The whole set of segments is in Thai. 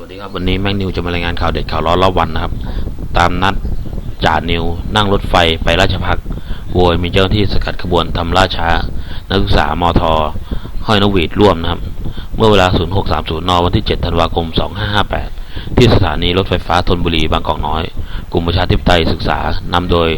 วัสดีครับวันนี้แม็กนิวจะมารายงานข่าวเด็ดข่าวร้อนรอบวันนะครับ ตามนัดจ่านิวนั่งรถไฟไปราชพักโวยมีเจ้าหน้าที่สกัดขบวนทำล่าช้า นักศึกษามทห้อยนวีดร่วมนะครับ เมื่อเวลา 0630 น วันที่ 7 ธันวาคม 2558 ที่สถานีรถไฟฟ้าธนบุรีบางกอกน้อย กลุ่มประชาธิปไตยศึกษานำโดย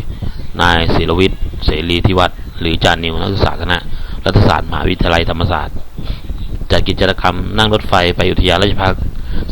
นายศิรวิทย์เสรีทิวัฒน์หรือจานิวนักศึกษาคณะรัฐศาสตร์มหาวิทยาลัยธรรมศาสตร์จัดกิจกรรมนั่งรถไฟไปอุทยานราชพักษ์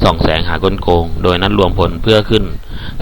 ส่องแสงหากลโกง โดยนัดรวมพลเพื่อขึ้น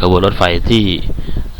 ขบวนรถไฟที่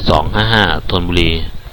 255ธนบุรี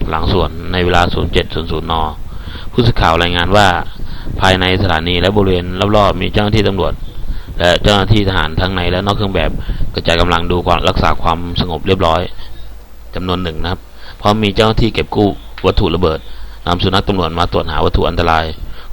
หลังสวนในเวลา 0700 น ผู้สื่อข่าวรายงานว่า ภายในสถานีและบริเวณรอบๆมีเจ้าหน้าที่ตำรวจ และเจ้าหน้าที่ทหารทั้งในและนอกเครื่องแบบกระจายกำลังดูความรักษาความสงบเรียบร้อยจำนวนหนึ่งนะครับ เพร้อมมีเจ้าหน้าที่เก็บกู้วัตถุระเบิดนำสุนัขตำรวจมาตรวจหาวัตถุอันตราย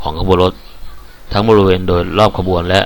ของขบวนรถ ทั้งบริเวณโดยรอบขบวนและ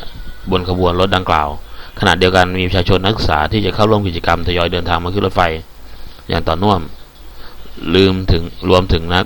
บนขบวนรถดังกล่าว ขณะเดียวกันมีประชาชนนักศึกษาที่จะเข้าร่วมกิจกรรมทยอยเดินทางมาขึ้นรถไฟ อย่างต่อเนื่องลืมถึงรวมถึงนัก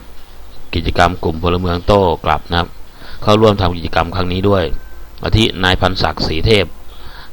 กิจกรรมกลุ่มพลเมืองโต้กลับนะครับ เข้าร่วมทำกิจกรรมครั้งนี้ด้วยอาทินายพันศักดิ์ศรีเทพ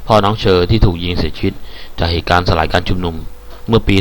พ่อน้องเชอที่ถูกยิงเสียชีวิตจากเหตุการณ์สลายการชุมนุมเมื่อปี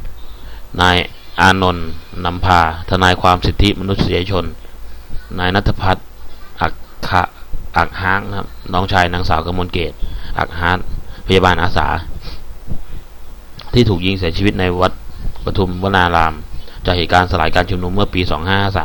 253 นายอานนท์นำพา ทนายความสิทธิมนุษยชน นายนัทพัฒน์อักขะ อักฮางครับน้องชายนางสาวกมลเกตอักฮานพยาบาลอาสา ที่ถูกยิงเสียชีวิตในวัดปทุมวนาราม จากเหตุการณ์สลายการชุมนุมเมื่อปี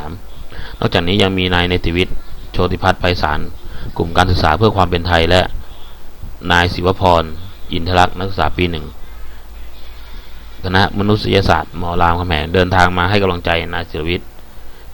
2553 นอกจากนี้ยังมีนายเนติวิทย์โชติพัฒน์ไพศาลกลุ่มการศึกษาเพื่อความเป็นไทยและ นายศิวพรอินทรักษ์นักศึกษาปีหนึ่งคณะมนุษยศาสตร์มอรามคำแหงเดินทางมาให้กำลังใจนายศิรวิทย์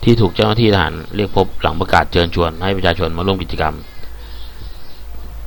ที่ถูกเจ้าหน้าที่ทหารเรียกพบหลังประกาศเชิญชวน ให้ประชาชนมาร่วมกิจกรรม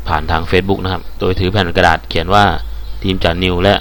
ผ่านทาง Facebook นะครับ โดยถือแผ่นกระดาษเขียนว่าทีมจัดนิวและ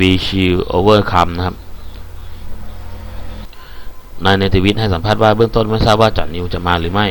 วีชิลโอเวอร์คัมนะครับนายเนติวิทย์ให้สัมภาษณ์ว่าเบื้องต้นไม่ทราบว่าจัดนิวจะมาหรือไม่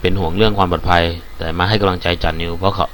เป็นห่วงเรื่องความปลอดภัย แต่มาให้กำลังใจจัดนิว เพราะเขา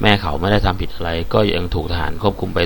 แม่เขาไม่ได้ทำผิดอะไร ก็ยังถูกทหารควบคุมไป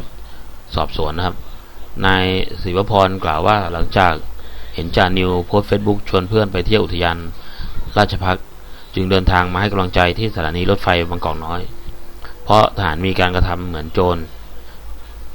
สอบสวนนะครับ นายศิวพรกล่าวว่าหลังจาก เห็นจานิวโพสเฟซบุ๊กชวนเพื่อนไปเที่ยวอุทยานราชพักจึงเดินทางมาให้กำลังใจที่สถานีรถไฟบางกอกน้อย เพราะทหารมีการกระทำเหมือนโจร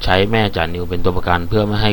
ใช้แม่จานิวเป็นตัวประกันเพื่อไม่ให้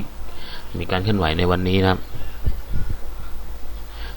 มีการเคลื่อนไหวในวันนี้นะครับ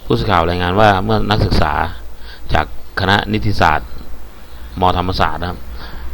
ผู้สื่อข่าวรายงานว่าเมื่อนักศึกษาจากคณะนิติศาสตร์มธรรมศาสตร์นะครับ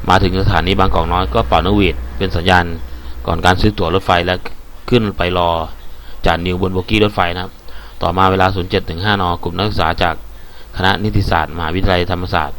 มาถึงสถานีบางกอกน้อยก็เป่านกหวีดเป็นสัญญาณก่อนการซื้อตั๋วรถไฟและขึ้นไปรอ จานิวบนโบกี้รถไฟนะครับ ต่อมาเวลา 07ถึง5น กลุ่มนักศึกษาจากคณะนิติศาสตร์มหาวิทยาลัยธรรมศาสตร์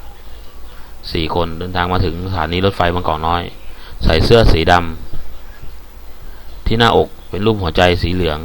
4 คนเดินทางมาถึงสถานีรถไฟบางกอกน้อย ใส่เสื้อสีดำที่หน้าอกเป็นรูปหัวใจสีเหลือง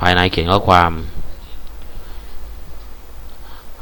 ภายในเขียนข้อความ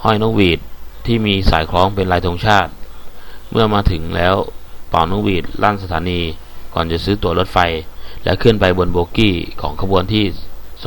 ห้อยนกหวีดที่มีสายคล้องเป็นลายธงชาติ เมื่อมาถึงแล้วเป่านกหวีดลั่นสถานีก่อนจะซื้อตั๋วรถไฟ และขึ้นไปบนโบกี้ของขบวนที่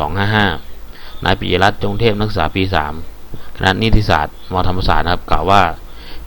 255 นายปิยรัตน์จงเทพนักศึกษาปี 3 คณะนิติศาสตร์มธรรมศาสตร์นะครับกล่าวว่า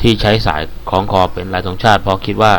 ที่ใช้สายคล้องคอเป็นลายธงชาติ เพราะคิดว่า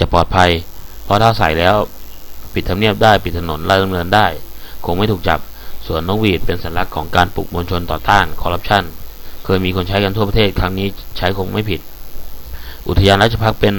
จะปลอดภัย เพราะถ้าใส่แล้วปิดทำเนียบได้ปิดถนนลาดดำเนินได้ คงไม่ถูกจับ ส่วนนกหวีดเป็นสัญลักษณ์ของการปลุกมวลชนต่อต้านคอร์รัปชันเคยมีคนใช้กันทั่วประเทศครั้งนี้ใช้คงไม่ผิด อุทยานราชพักเป็น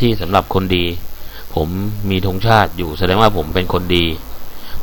ที่สำหรับคนดี ผมมีธงชาติอยู่แสดงว่าผมเป็นคนดี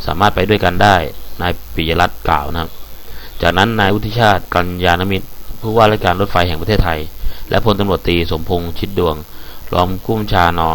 สามารถไปด้วยกันได้ นายปิยรัตน์กล่าวนะครับ จากนั้นนายวุฒิชาติกัญญาณมิตร ผู้ว่าราชการรถไฟแห่งประเทศไทย และพลตำรวจตีสมพงษ์ชิดดวง รองผู้บัญชานอ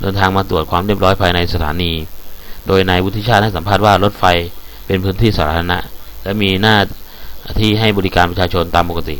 เดินทางมาตรวจความเรียบร้อยภายในสถานี โดยนายวุฒิชาติให้สัมภาษณ์ว่ารถไฟเป็นพื้นที่สาธารณะ และมีหน้าที่ให้บริการประชาชนตามปกติ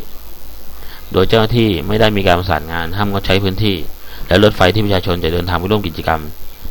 โดยเจ้าหน้าที่ไม่ได้มีการประสานงานห้ามงดใช้พื้นที่ และรถไฟที่ประชาชนจะเดินทางไปร่วมกิจกรรม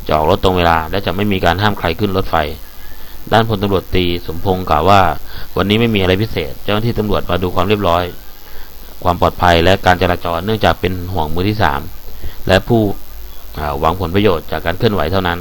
จะออกรถตรงเวลา และจะไม่มีการห้ามใครขึ้นรถไฟ ด้านพลตำรวจตีสมพงศ์กล่าวว่า วันนี้ไม่มีอะไรพิเศษ เจ้าหน้าที่ตำรวจมาดูความเรียบร้อย ความปลอดภัยและการจราจรเนื่องจากเป็นห่วงมือที่สามและผู้หวังผลประโยชน์จากการเคลื่อนไหวเท่านั้น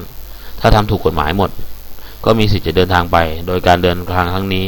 ถ้าทำถูกกฎหมายหมด ก็มีสิทธิ์จะเดินทางไป โดยการเดินทางครั้งนี้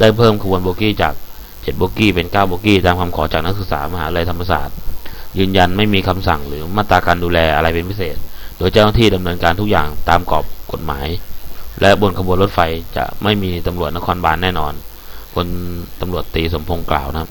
ได้เพิ่มขบวนโบกี้จาก7โบกี้เป็น9โบกี้ตามคำขอจากนักศึกษามหาวิทยาลัยธรรมศาสตร์ ยืนยันไม่มีคำสั่งหรือมาตราการดูแลอะไรเป็นพิเศษ โดยเจ้าหน้าที่ดำเนินการทุกอย่างตามกรอบกฎหมาย และบนขบวนรถไฟจะไม่มีตำรวจนครบาลแน่นอนพลตำรวจตีสมพงศ์กล่าวนะครับ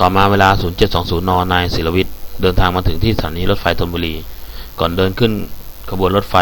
ต่อมาเวลา 0720 น นายศิรวิทย์เดินทางมาถึงที่สถานีรถไฟธนบุรี ก่อนเดินขึ้นขบวนรถไฟ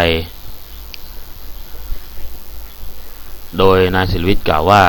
โดยนายศิรวิทย์กล่าวว่า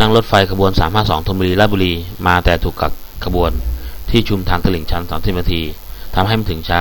นั่งรถไฟขบวน 352ธนบุรีราชบุรี มาแต่ถูกกักขบวนที่ชุมทางตลิ่งชัน 30 นาทีทำให้มันถึงช้า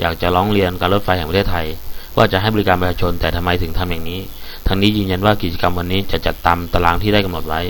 อยากจะร้องเรียนการรถไฟแห่งประเทศไทย ว่าจะให้บริการประชาชนแต่ทำไมถึงทำอย่างนี้ทั้งนี้ยืนยันว่ากิจกรรมวันนี้จะจัดตามตารางที่ได้กำหนดไว้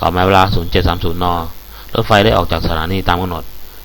ต่อมาเวลา 0730 น รถไฟได้ออกจากสถานีตามกำหนด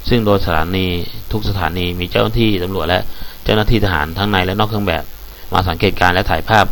ซึ่งโดยสถานีทุกสถานีมีเจ้าหน้าที่ตำรวจและเจ้าหน้าที่ทหารทั้งในและนอกเครื่องแบบ มาสังเกตการณ์และถ่ายภาพ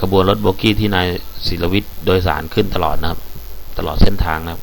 ขบวนรถโบกี้ที่นายศิรวิทย์โดยสารขึ้นตลอดนะครับ ตลอดเส้นทางนะครับ